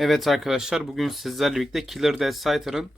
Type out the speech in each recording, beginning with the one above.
Evet arkadaşlar bugün sizlerle birlikte Killer Death Fighter'ın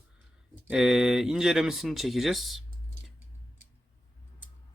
eee, incelemesini çekeceğiz.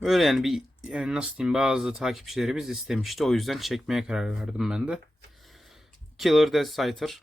Öyle yani bir yani nasıl diyeyim bazı takipçilerimiz istemişti. O yüzden çekmeye karar verdim ben de. Killer Death Fighter.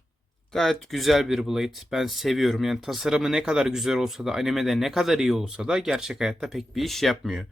Gayet güzel bir Blade. Ben seviyorum. Yani tasarımı ne kadar güzel olsa da animede ne kadar iyi olsa da gerçek hayatta pek bir iş yapmıyor.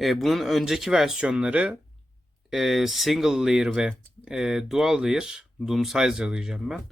Eee, bunun önceki versiyonları eee, single layer ve eee, dual layer Doom Size diyeceğim ben.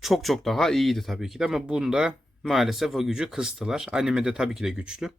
Çok çok daha iyiydi tabii ki de ama bunda maalesef o gücü kıstılar. Animede tabii ki de güçlü.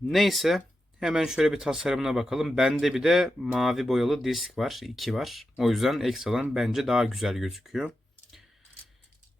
Neyse hemen şöyle bir tasarımına bakalım. Bende bir de mavi boyalı disk var. 2 var. O yüzden ekstradan bence daha güzel gözüküyor.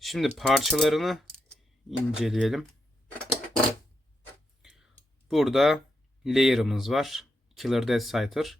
Şimdi parçalarını inceleyelim. Burada layer'ımız var. Killer Death Fighter.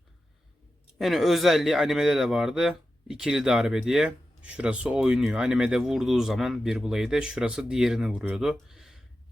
Yani özelliği animede de vardı. İkili darbe diye. Şurası oynuyor. Animede vurduğu zaman bir Blade'e şurası diğerini vuruyordu.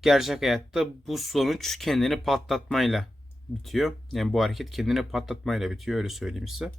Gerçek hayatta bu sonuç kendini patlatmayla bitiyor. Yani bu hareket kendini patlatmayla bitiyor öyle söyleyeyim size.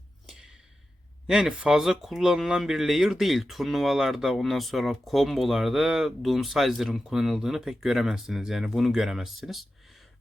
Yani fazla kullanılan bir layer değil. Turnuvalarda ondan sonra kombolarda Doom kullanıldığını pek göremezsiniz. Yani bunu göremezsiniz.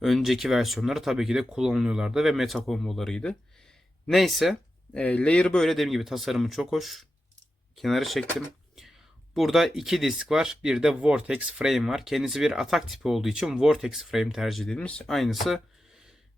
Önceki versiyonları tabii ki de kullanılıyorlardı ve meta kombolarıydı. Neyse. E, layer böyle dediğim gibi tasarımı çok hoş. Kenarı çektim. Burada iki disk var. Bir de Vortex Frame var. Kendisi bir atak tipi olduğu için Vortex Frame tercih edilmiş. Aynısı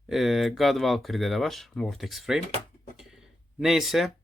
e, God Valkyrie'de de var. Vortex Frame. Neyse.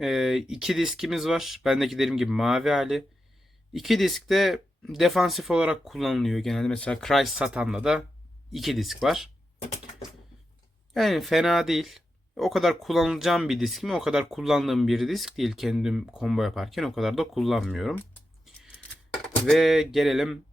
E, iki diskimiz var. Bendeki dediğim gibi mavi hali. İki disk de defansif olarak kullanılıyor genelde. Mesela Christ Satan'da da iki disk var. Yani fena değil. O kadar kullanılacağım bir disk mi? O kadar kullandığım bir disk değil. Kendim combo yaparken o kadar da kullanmıyorum. Ve gelelim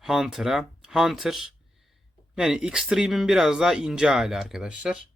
Hunter'a. Hunter yani Extreme'in biraz daha ince hali arkadaşlar.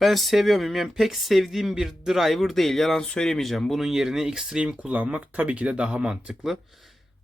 Ben seviyor muyum? Yani pek sevdiğim bir driver değil. Yalan söylemeyeceğim. Bunun yerine Extreme kullanmak tabii ki de daha mantıklı.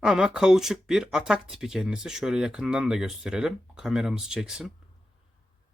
Ama kauçuk bir atak tipi kendisi. Şöyle yakından da gösterelim. Kameramız çeksin.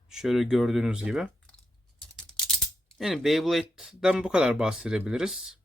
Şöyle gördüğünüz gibi. Yani Beyblade'den bu kadar bahsedebiliriz.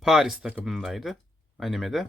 Paris takımındaydı animede.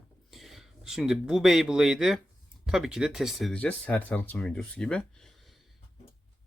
Şimdi bu Beyblade'i tabii ki de test edeceğiz. Her tanıtım videosu gibi.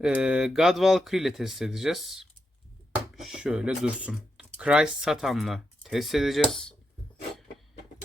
Ee, God Valkyrie ile test edeceğiz. Şöyle dursun. Christ Satan'la test edeceğiz.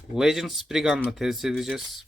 Legend Spriggan'la test edeceğiz.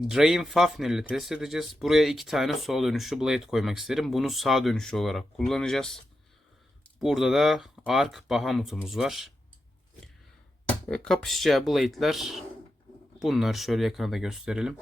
Drain Fafnir ile test edeceğiz. Buraya iki tane sol dönüşlü blade koymak isterim. Bunu sağ dönüşlü olarak kullanacağız. Burada da Ark Bahamut'umuz var. Ve kapışacağı blade'ler bunlar şöyle yakında gösterelim.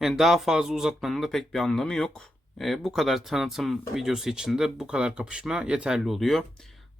Yani daha fazla uzatmanın da pek bir anlamı yok. E, bu kadar tanıtım videosu için de bu kadar kapışma yeterli oluyor.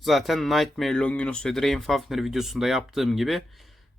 Zaten Nightmare Longinus ve Drain Fafnir videosunda yaptığım gibi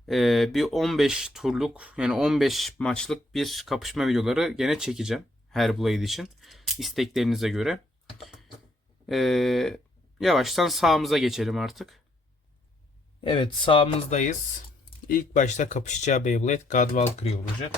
e, bir 15 turluk yani 15 maçlık bir kapışma videoları gene çekeceğim. Her Blade için. isteklerinize göre. E, yavaştan sağımıza geçelim artık. Evet sağımızdayız. İlk başta kapışacağı Beyblade God Valkyrie olacak.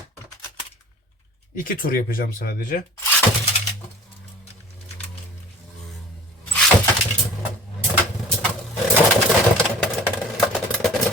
İki tur yapacağım sadece.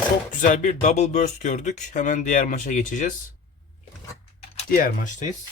Çok güzel bir double burst gördük. Hemen diğer maça geçeceğiz. Diğer maçtayız.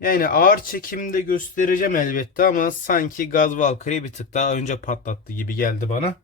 Yani ağır çekimde göstereceğim elbette ama sanki Gaz Valkyrie bir tık daha önce patlattı gibi geldi bana.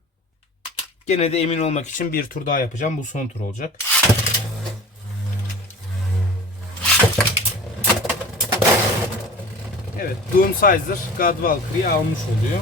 Gene de emin olmak için bir tur daha yapacağım. Bu son tur olacak. Evet, Doom Sizer God Valkyrie'yi almış oluyor.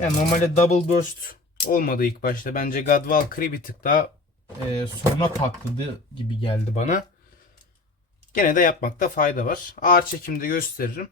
Yani normalde double burst olmadı ilk başta. Bence God Valkyrie bir tık daha e, sonra patladı gibi geldi bana. Gene de yapmakta fayda var. Ağır çekimde gösteririm.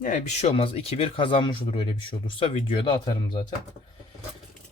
Yani bir şey olmaz. 2-1 kazanmış olur öyle bir şey olursa. Videoda atarım zaten.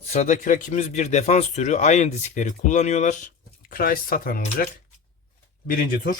Sıradaki rakibimiz bir defans türü. Aynı diskleri kullanıyorlar. Christ Satan olacak. Birinci tur.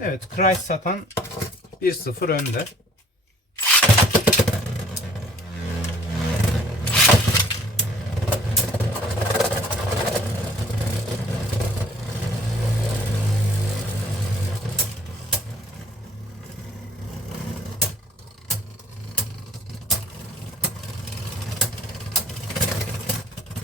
Evet, Christ satan 1-0 önde.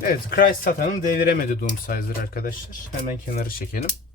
Evet, Christ satanın deviremedi Doom arkadaşlar. Hemen kenarı çekelim.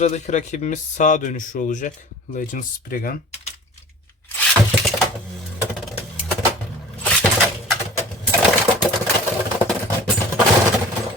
Sıradaki rakibimiz sağ dönüşlü olacak. Legend Spriggan.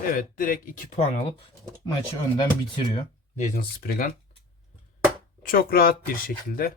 Evet direkt 2 puan alıp maçı önden bitiriyor. Legend Spriggan. Çok rahat bir şekilde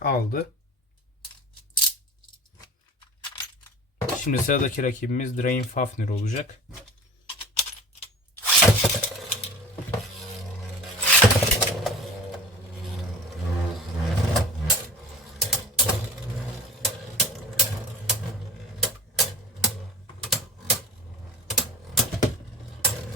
aldı. Şimdi sıradaki rakibimiz Drain Fafnir olacak.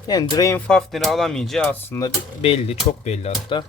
Yani Drain Fafnir'i alamayacağı aslında belli. Çok belli hatta.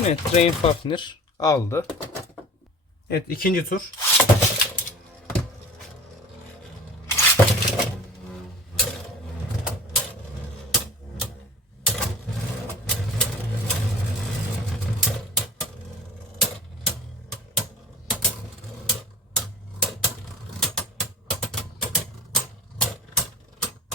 Evet Drain Fafnir aldı. Evet ikinci tur.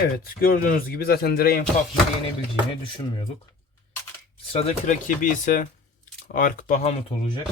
Evet gördüğünüz gibi zaten Drain Fafnir'i yenebileceğini düşünmüyorduk. Sıradaki rakibi ise Ark Bahamut olacak.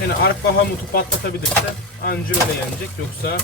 Yani Ark Bahamut'u patlatabilirse anca öyle yenecek. Yoksa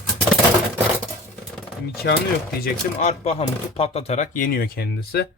imkanı yok diyecektim. Ark Bahamut'u patlatarak yeniyor kendisi.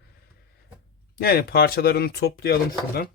Yani parçalarını toplayalım şuradan.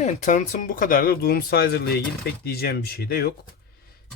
Yani tanıtım bu kadar da Doom Sizer ile ilgili pek diyeceğim bir şey de yok.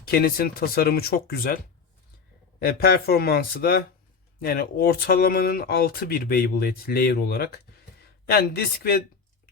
Kendisinin tasarımı çok güzel. E, performansı da yani ortalamanın altı bir Beyblade layer olarak. Yani disk ve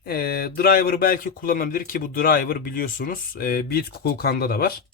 e, driver belki kullanabilir ki bu driver biliyorsunuz e, Beat Kulkan'da da var.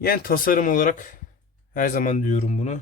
Yani tasarım olarak her zaman diyorum bunu.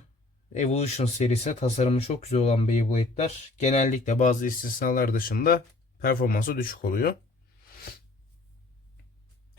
Evolution serisinde tasarımı çok güzel olan Beyblade'ler genellikle bazı istisnalar dışında performansı düşük oluyor.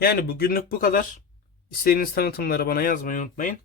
Yani bugünlük bu kadar. İstediğiniz tanıtımları bana yazmayı unutmayın.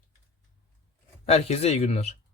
Herkese iyi günler.